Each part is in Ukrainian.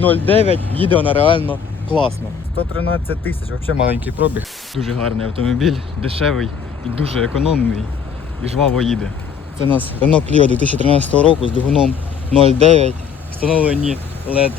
0,9, їде вона реально класно. 113 тисяч, взагалі маленький пробіг. Дуже гарний автомобіль, дешевий і дуже економний і жваво їде. Це у нас Renault Clio 2013 року з двигуном 0,9. Встановлені LED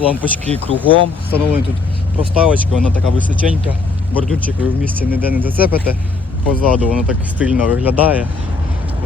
лампочки кругом. Встановлені тут проставочка, вона така височенька. Бордюрчик ви в місті ніде не зацепите. Позаду вона так стильно виглядає.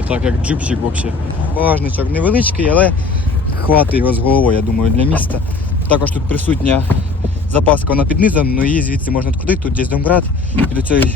Отак як джипчик взагалі. Багажничок невеличкий, але хватить його з головою, я думаю, для міста. Також тут присутня запаска вона під низом, ну її звідси можна відкрутити, тут є домкрат. Під цією,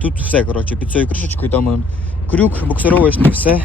тут все коротше, під цією кришечкою там крюк, буксировочний, все,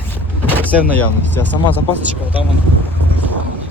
все в наявності. А сама запасочка, там он,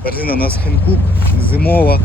резина у нас хенкук, зимова,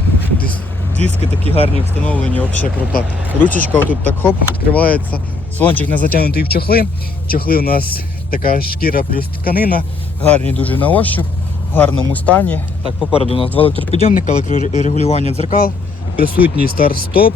диски такі гарні встановлені, взагалі крута. Ручечка тут так хоп, відкривається. Салончик не затягнутий в чохли. Чохли у нас така шкіра плюс тканина, гарні дуже на ощуп, в гарному стані. Так, попереду у нас два електропідйомника, електрорегулювання дзеркал, присутній старт-стоп,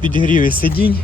підігріві сидінь.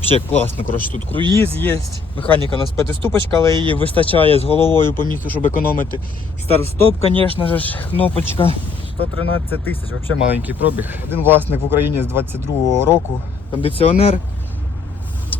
Взагалі класно, коротше, тут круїз є. Механіка у нас п'ятиступочка, але її вистачає з головою по місту, щоб економити. Старт-стоп, звісно ж, кнопочка. 113 тисяч, взагалі маленький пробіг. Один власник в Україні з 22-го року. Кондиціонер,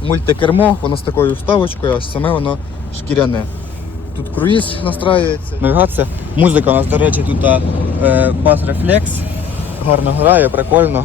мультикермо, воно з такою вставочкою, а саме воно шкіряне. Тут круїз настраюється, навігація. Музика у нас, до речі, тут е, бас рефлекс. Гарно грає, прикольно.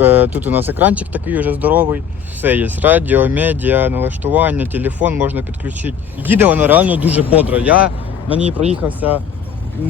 Е, Тут у нас екранчик такий вже здоровий. Все є. Радіо, медіа, налаштування, телефон можна підключити. Їде вона реально дуже бодро. Я на ній проїхався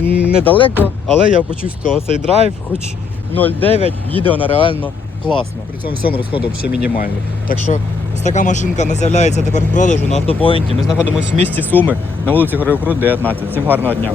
недалеко, але я почувствував цей драйв, хоч 0,9, їде вона реально класно. При цьому всьому розходу ще мінімальний. Так що ось така машинка не з'являється тепер в продажу на автопоінті. Ми знаходимося в місті Суми на вулиці Горокрут, 19. Всім гарного дня.